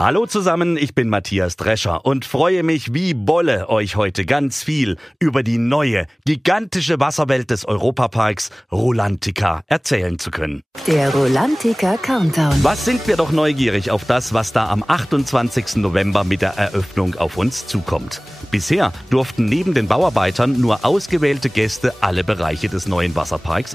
Hallo zusammen, ich bin Matthias Drescher und freue mich wie Bolle, euch heute ganz viel über die neue, gigantische Wasserwelt des Europaparks Rolantica erzählen zu können. Der Rolantica Countdown. Was sind wir doch neugierig auf das, was da am 28. November mit der Eröffnung auf uns zukommt. Bisher durften neben den Bauarbeitern nur ausgewählte Gäste alle Bereiche des neuen Wasserparks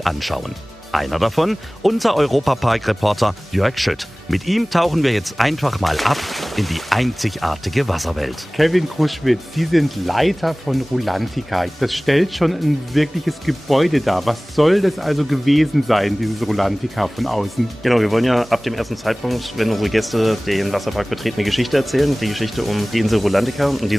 anschauen. Einer davon, unser Europapark-Reporter Jörg Schütt. Mit ihm tauchen wir jetzt einfach mal ab in die einzigartige Wasserwelt. Kevin Kruschwitz, Sie sind Leiter von Rulantica. Das stellt schon ein wirkliches Gebäude dar. Was soll das also gewesen sein, dieses Rulantica von außen? Genau, wir wollen ja ab dem ersten Zeitpunkt, wenn unsere Gäste den Wasserpark betreten, eine Geschichte erzählen. Die Geschichte um die Insel Rulantica und die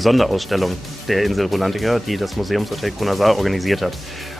Sonderausstellung der Insel Rulantica, die das Museumshotel Kronasar organisiert hat.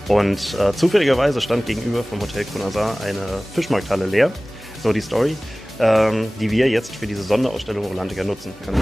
Und äh, zufälligerweise stand gegenüber vom Hotel Kronasar eine Fischmarkthalle leer. So die Story die wir jetzt für diese Sonderausstellung Rolantica nutzen können.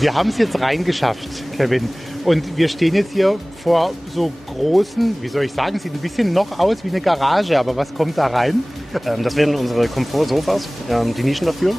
Wir haben es jetzt reingeschafft, Kevin. Und wir stehen jetzt hier vor so großen, wie soll ich sagen, sieht ein bisschen noch aus wie eine Garage, aber was kommt da rein? Ähm, das werden unsere Komfortsofas, ähm, die Nischen dafür.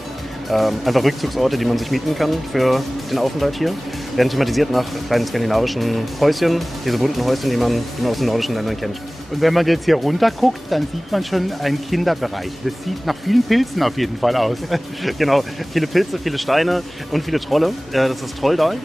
Ähm, einfach Rückzugsorte, die man sich mieten kann für den Aufenthalt hier. Werden thematisiert nach kleinen skandinavischen Häuschen, diese bunten Häuschen, die man, die man aus den nordischen Ländern kennt. Und wenn man jetzt hier runter guckt, dann sieht man schon einen Kinderbereich. Das sieht nach vielen Pilzen auf jeden Fall aus. genau, viele Pilze, viele Steine und viele Trolle. Äh, das ist Trolldal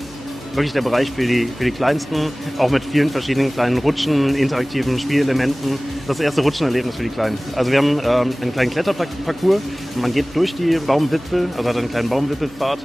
wirklich der Bereich für die, für die Kleinsten, auch mit vielen verschiedenen kleinen Rutschen, interaktiven Spielelementen. Das erste Rutschenerlebnis für die Kleinen. Also wir haben ähm, einen kleinen Kletterparcours. Man geht durch die Baumwipfel, also hat einen kleinen Baumwipfelpfad.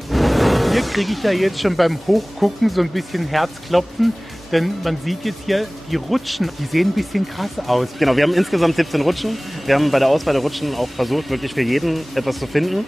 Hier kriege ich ja jetzt schon beim Hochgucken so ein bisschen Herzklopfen. Denn man sieht jetzt hier die Rutschen, die sehen ein bisschen krass aus. Genau, wir haben insgesamt 17 Rutschen. Wir haben bei der Auswahl der Rutschen auch versucht, wirklich für jeden etwas zu finden.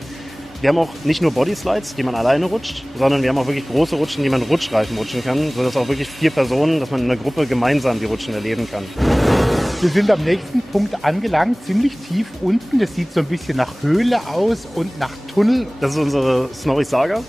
Wir haben auch nicht nur Bodyslides, die man alleine rutscht, sondern wir haben auch wirklich große Rutschen, die man Rutschreifen rutschen kann, sodass auch wirklich vier Personen, dass man in einer Gruppe gemeinsam die Rutschen erleben kann. Wir sind am nächsten Punkt angelangt, ziemlich tief unten. Das sieht so ein bisschen nach Höhle aus und nach Tunnel. Das ist unsere Snorri Saga,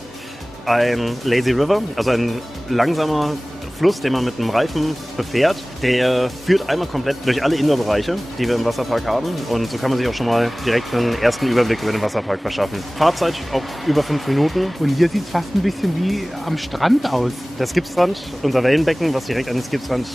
ein Lazy River, also ein langsamer Fluss, den man mit einem Reifen befährt. Der führt einmal komplett durch alle Indoor-Bereiche, die wir im Wasserpark haben. Und so kann man sich auch schon mal direkt einen ersten Überblick über den Wasserpark verschaffen. Fahrzeit auch über fünf Minuten. Und hier sieht es fast ein bisschen wie am Strand aus. Der Skipstrand, unser Wellenbecken, was direkt an den Skipstrand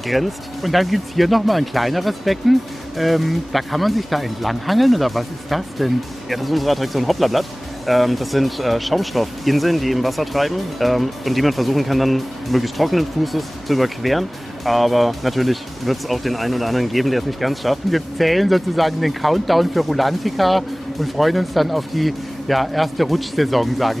grenzt. Und dann gibt es hier nochmal ein kleineres Becken. Ähm, da kann man sich da entlanghangeln oder was ist das denn? Ja, das ist unsere Attraktion Hopplerblatt. Ähm, das sind äh, Schaumstoffinseln, die im Wasser treiben ähm, und die man versuchen kann, dann möglichst trockenen Fußes zu überqueren. Aber natürlich wird es auch den einen oder anderen geben, der es nicht ganz schafft. Wir zählen sozusagen den Countdown für Rulantica und freuen uns dann auf die ja, erste Rutschsaison, sage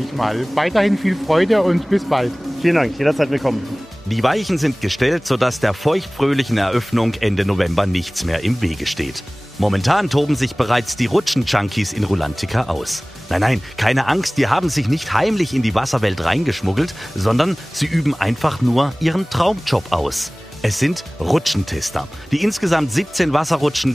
ich mal. Weiterhin viel Freude und bis bald. Vielen Dank, jederzeit willkommen. Die Weichen sind gestellt, sodass der feuchtfröhlichen Eröffnung Ende November nichts mehr im Wege steht. Momentan toben sich bereits die Rutschen-Junkies in Rulantica aus. Nein, nein, keine Angst, die haben sich nicht heimlich in die Wasserwelt reingeschmuggelt, sondern sie üben einfach nur ihren Traumjob aus. Es sind Rutschentester, die insgesamt 17 Wasserrutschen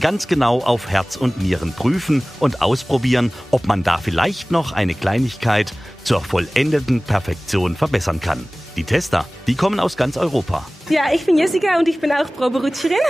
ganz genau auf Herz und Nieren prüfen und ausprobieren, ob man da vielleicht noch eine Kleinigkeit zur vollendeten Perfektion verbessern kann. Die Tester, die kommen aus ganz Europa. Ja, ich bin Jessica und ich bin auch Proberutscherin.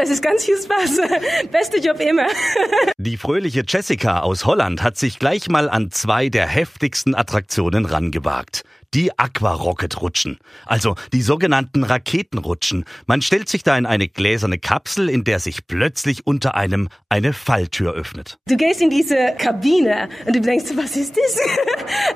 Es ist ganz viel Spaß. Beste Job immer. Die fröhliche Jessica aus Holland hat sich gleich mal an zwei der heftigsten Attraktionen rangewagt. Die Aquarocket-Rutschen. Also die sogenannten Raketenrutschen. Man stellt sich da in eine gläserne Kapsel, in der sich plötzlich unter einem eine Falltür öffnet. Du gehst in diese Kabine und du denkst, was ist das?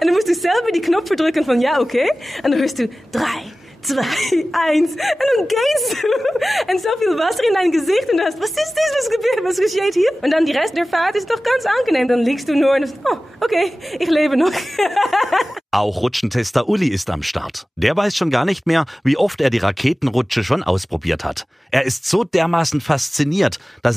Und dann musst du selber die Knöpfe drücken von ja, okay. Und dann hörst du drei, zwei, eins. Und dann gehst du. Und so viel Wasser in dein Gesicht und du hast, was ist das, was, gebeurt, was geschieht hier? Und dann die Rest der Fahrt ist doch ganz angenehm. Dann liegst du nur und sagst, oh, okay, ich lebe noch. Auch Rutschentester Uli ist am Start. Der weiß schon gar nicht mehr, wie oft er die Raketenrutsche schon ausprobiert hat. Er ist so dermaßen fasziniert, dass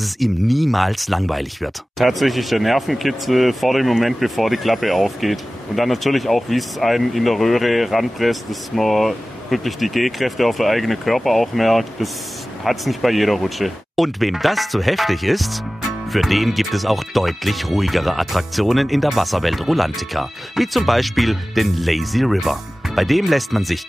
es ihm niemals langweilig wird. Tatsächlich der Nervenkitzel vor dem Moment, bevor die Klappe aufgeht. Und dann natürlich auch, wie es einen in der Röhre ranpresst, dass man wirklich die G-Kräfte auf der eigenen Körper auch merkt. Das hat es nicht bei jeder Rutsche. Und wem das zu heftig ist, für den gibt es auch deutlich ruhigere Attraktionen in der Wasserwelt Rulantica, wie zum Beispiel den Lazy River. Bei dem lässt man sich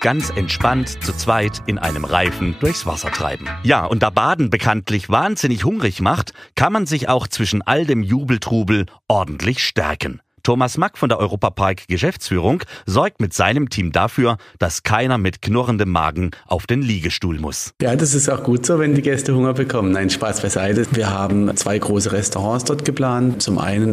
ganz entspannt zu zweit in einem Reifen durchs Wasser treiben. Ja, und da Baden bekanntlich wahnsinnig hungrig macht, kann man sich auch zwischen all dem Jubeltrubel ordentlich stärken. Thomas Mack von der Europapark Geschäftsführung sorgt mit seinem Team dafür, dass keiner mit knurrendem Magen auf den Liegestuhl muss. Ja, das ist auch gut so, wenn die Gäste Hunger bekommen. Nein, Spaß beiseite. Wir haben zwei große Restaurants dort geplant. Zum einen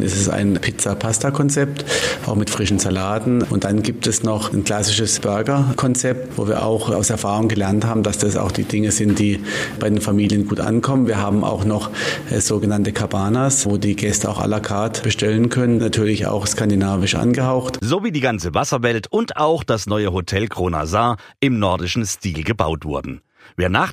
ist es ein Pizza-Pasta-Konzept, auch mit frischen Salaten. Und dann gibt es noch ein klassisches Burger-Konzept, wo wir auch aus Erfahrung gelernt haben, dass das auch die Dinge sind, die bei den Familien gut ankommen. Wir haben auch noch äh, sogenannte Cabanas, wo die Gäste auch à la carte bestellen können. Natürlich auch auch skandinavisch angehaucht. So wie die ganze Wasserwelt und auch das neue Hotel Kronasar im nordischen Stil gebaut wurden. Wer nach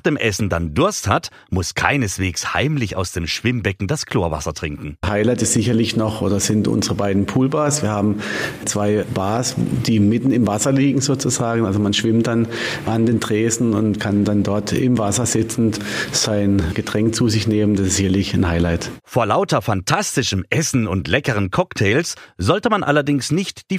dem Essen dann Durst hat, muss keineswegs heimlich aus dem Schwimmbecken das Chlorwasser trinken. Highlight ist sicherlich noch oder sind unsere beiden Poolbars. Wir haben zwei Bars, die mitten im Wasser liegen sozusagen. Also man schwimmt dann an den Tresen und kann dann dort im Wasser sitzend sein Getränk zu sich nehmen. Das ist sicherlich ein Highlight. Vor lauter fantastischem Essen und leckeren Cocktails sollte man allerdings nicht die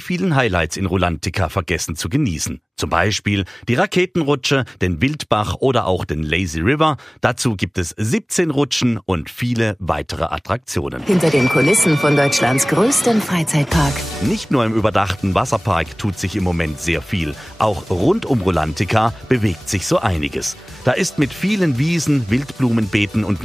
vielen Highlights in Rulantica vergessen zu genießen. Zum Beispiel die Raketenrutsche, den Wildbach oder auch den Lazy River. Dazu gibt es 17 Rutschen und viele weitere Attraktionen. Hinter den Kulissen von Deutschlands größtem Freizeitpark. Nicht nur im überdachten Wasserpark tut sich im Moment sehr viel. Auch rund um Rolantica bewegt sich so einiges. Da ist mit vielen Wiesen, Wildblumenbeeten und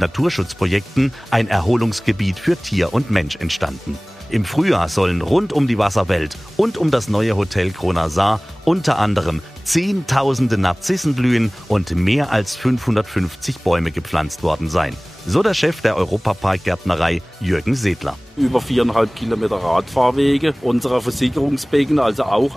Naturschutzprojekten ein Erholungsgebiet für Tier und Mensch entstanden. Im Frühjahr sollen rund um die Wasserwelt und um das neue Hotel Kronasar unter anderem Zehntausende Narzissen blühen und mehr als 550 Bäume gepflanzt worden sein. So der Chef der Europapark-Gärtnerei Jürgen Sedler. Über viereinhalb Kilometer Radfahrwege, unsere Versicherungsbecken, also auch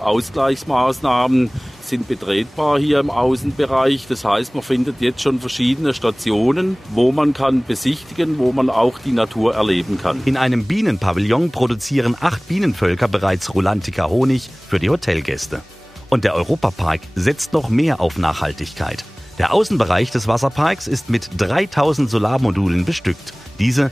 Ausgleichsmaßnahmen sind betretbar hier im Außenbereich. Das heißt, man findet jetzt schon verschiedene Stationen, wo man kann besichtigen, wo man auch die Natur erleben kann. In einem Bienenpavillon produzieren acht Bienenvölker bereits Rulantica Honig für die Hotelgäste. Und der Europapark setzt noch mehr auf Nachhaltigkeit. Der Außenbereich des Wasserparks ist mit 3000 Solarmodulen bestückt. Diese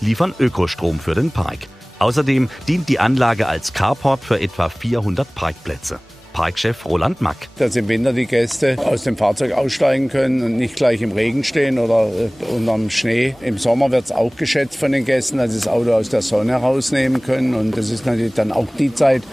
liefern Ökostrom für den Park. Außerdem dient die Anlage als Carport für etwa 400 Parkplätze. Parkchef Roland Mack. Dass im Winter die Gäste aus dem Fahrzeug aussteigen können und nicht gleich im Regen stehen oder äh, unterm Schnee. Im Sommer wird es auch geschätzt von den Gästen, dass sie das Auto aus der Sonne herausnehmen können. Und das ist natürlich dann auch die Zeit,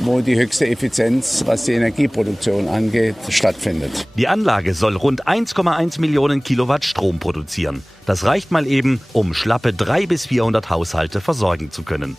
wo die höchste Effizienz, was die Energieproduktion angeht, stattfindet. Die Anlage soll rund 1,1 Millionen Kilowatt Strom produzieren. Das reicht mal eben, um schlappe 300 bis 400 Haushalte versorgen zu können.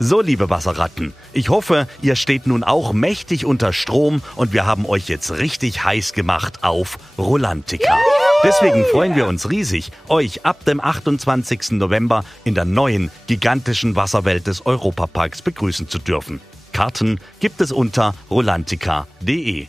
So, liebe Wasserratten, ich hoffe, ihr steht nun auch mächtig unter Strom und wir haben euch jetzt richtig heiß gemacht auf Rolantica. Deswegen freuen wir uns riesig, euch ab dem 28. November in der neuen, gigantischen Wasserwelt des Europaparks begrüßen zu dürfen. Karten gibt es unter rolantica.de.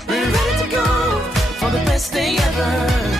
The best day ever.